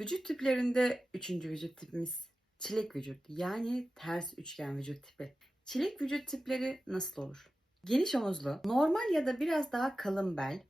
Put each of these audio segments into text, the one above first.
Vücut tiplerinde üçüncü vücut tipimiz çilek vücut yani ters üçgen vücut tipi. Çilek vücut tipleri nasıl olur? Geniş omuzlu, normal ya da biraz daha kalın bel,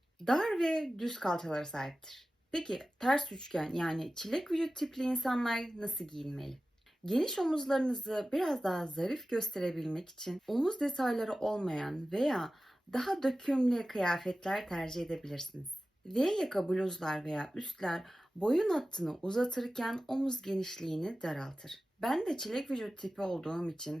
dar ve düz kalçalara sahiptir. Peki ters üçgen yani çilek vücut tipli insanlar nasıl giyinmeli? Geniş omuzlarınızı biraz daha zarif gösterebilmek için omuz detayları olmayan veya daha dökümlü kıyafetler tercih edebilirsiniz. V yaka bluzlar veya üstler boyun hattını uzatırken omuz genişliğini daraltır. Ben de çilek vücut tipi olduğum için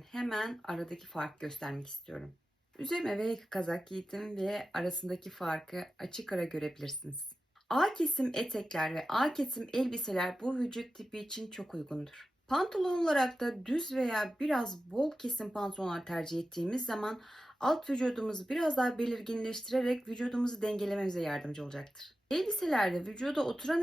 hemen aradaki fark göstermek istiyorum. Üzerime V yaka kazak giydim ve arasındaki farkı açık ara görebilirsiniz. A kesim etekler ve A kesim elbiseler bu vücut tipi için çok uygundur. Pantolon olarak da düz veya biraz bol kesim pantolonlar tercih ettiğimiz zaman alt vücudumuzu biraz daha belirginleştirerek vücudumuzu dengelememize yardımcı olacaktır. Elbiselerde vücuda oturan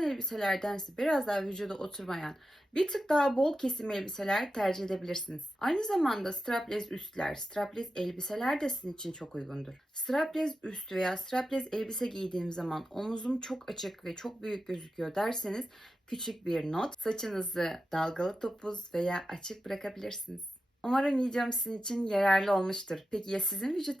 elbiselerdense biraz daha vücuda oturmayan bir tık daha bol kesim elbiseler tercih edebilirsiniz. Aynı zamanda strapless üstler, strapless elbiseler de sizin için çok uygundur. Strapless üst veya strapless elbise giydiğim zaman omuzum çok açık ve çok büyük gözüküyor derseniz küçük bir not saçınızı dalgalı topuz veya açık bırakabilirsiniz. Umarım videom sizin için yararlı olmuştur. Peki ya sizin vücut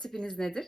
tipiniz nedir?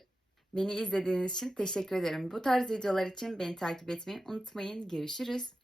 Beni izlediğiniz için teşekkür ederim. Bu tarz videolar için beni takip etmeyi unutmayın. Görüşürüz.